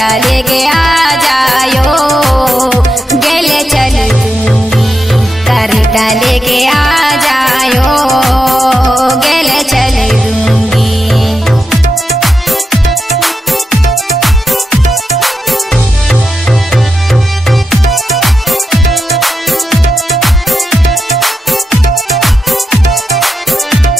ले गया जायो।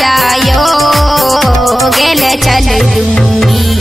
जायो गेल चल दूँगी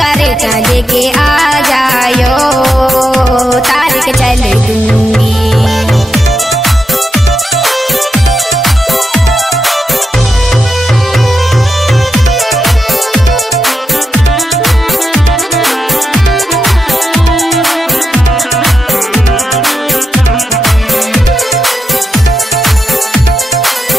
कर चल के आ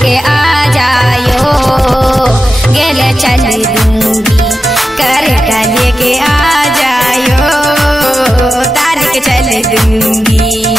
के आ जायो। गेले चल दूँगी, कर गले के आ जायो। तारिक चल दूँगी।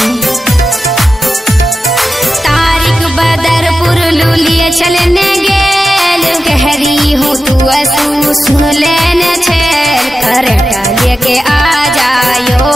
तारिक बदरपुर लूलिए चलने गेल। गहरी हूँ, तू तू सुन लेने छेल। कर गले के आ जायो।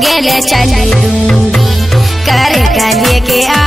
गेले चल दूँगी, कर गले के आ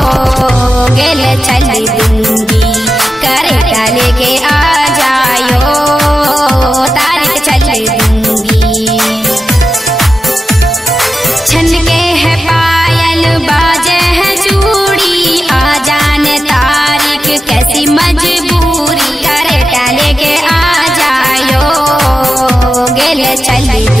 child, child, child.